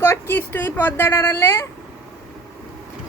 করছিস তুই পর্দার আড়ালে?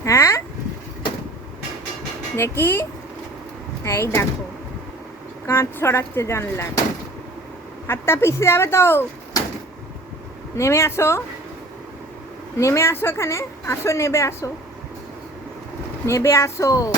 হ্যাঁ? দেখি। এই দেখো কাঁচ ছড়াচ্ছে জানলার হাতটা পিছে যাবে তো। নেমে আসো। নেমে আসো এখানে। আসো, নেবে আসো। নেবে আসো।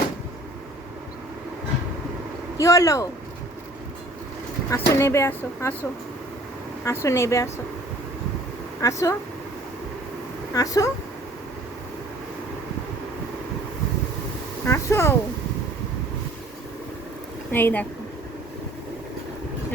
কি হলো? আসো, নেবে আসো। আসো। আসো, নেবে আসো। আসো। আসো। আসো। এই দেখো।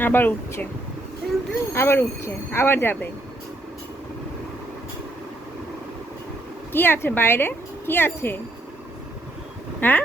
আবার উঠছে। আবার উঠছে। আবার যাবে। কি আছে বাইরে? কি আছে? হ্যাঁ?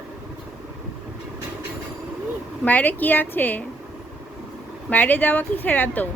বাইরে কি আছে? বাইরে যাওয়া কি সেরা তো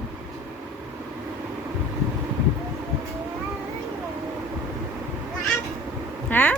হ্যাঁ?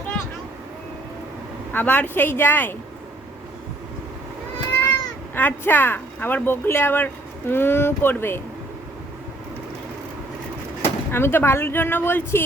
আবার সেই যায়। আচ্ছা আবার বকলে আবার করবে। আমি তো ভালোর জন্য বলছি।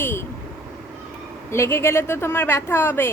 লেগে গেলে তো তোমার ব্যথা হবে।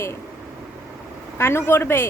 কানু করবে।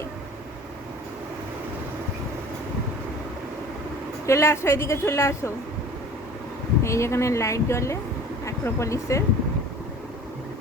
চলে আসো, এদিকে চলে আসো। এই যেখানে লাইট জ্বলে অ্যাক্রোপলিসের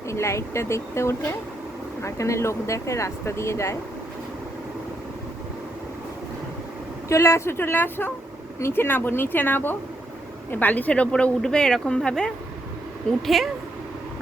এই লাইটটা দেখতে ওঠে। এখানে লোক দেখে, রাস্তা দিয়ে যায়। চলে আসো চলে আসো। নিচে নাবো নিচে নাবো বালিশের ওপরে উঠবে এরকমভাবে। উঠে,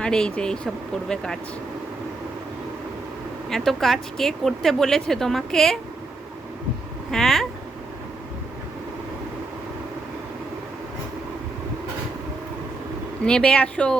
আর এই যে এইসব করবে কাজ। এত কাজ কে করতে বলেছে তোমাকে? হ্যাঁ? নেবে আসো।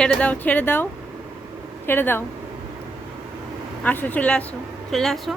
ছেড়ে দাও ছেড়ে দাও ছেড়ে দাও। আসো, চলে আসো চলে আসো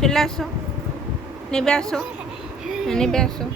চলে আসো। নেবে আসো নেবে আসো।